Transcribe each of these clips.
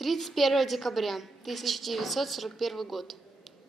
31 декабря 1941 год.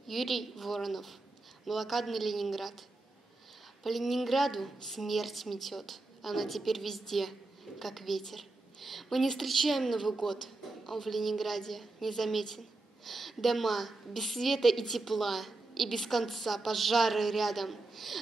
Юрий Воронов. Блокадный Ленинград. По Ленинграду смерть метет. Она теперь везде, как ветер. Мы не встречаем Новый год, он в Ленинграде незаметен. Дома без света и тепла, и без конца пожары рядом.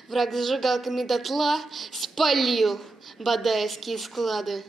Враг зажигалками дотла спалил Бадаевские склады.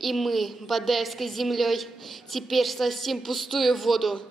И мы, Бадаевской землей, теперь сластим пустую воду.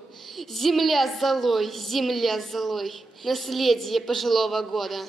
Земля золой, земля золой, наследие пожилого года.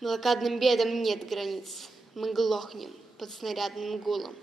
Блокадным бедам нет границ, мы глохнем под снарядным гулом.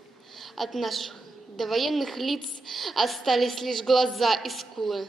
От наших довоенных лиц остались лишь глаза и скулы.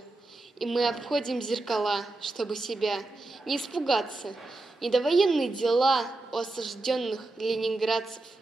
И мы обходим зеркала, чтобы себя не испугаться. Недовоенные дела у осажденных ленинградцев –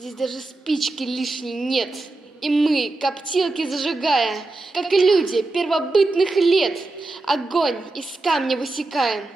Здесь даже спички лишней нет. И мы, коптилки зажигая, как люди первобытных лет, огонь из камня высекаем.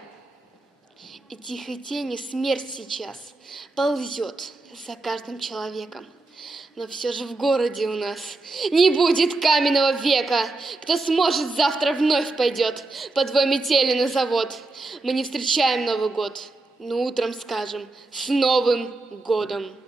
И тихой тени смерть сейчас ползет за каждым человеком. Но все же в городе у нас не будет каменного века. Кто сможет, завтра вновь пойдет по твой метели на завод. Мы не встречаем Новый год, но утром скажем «С Новым годом!»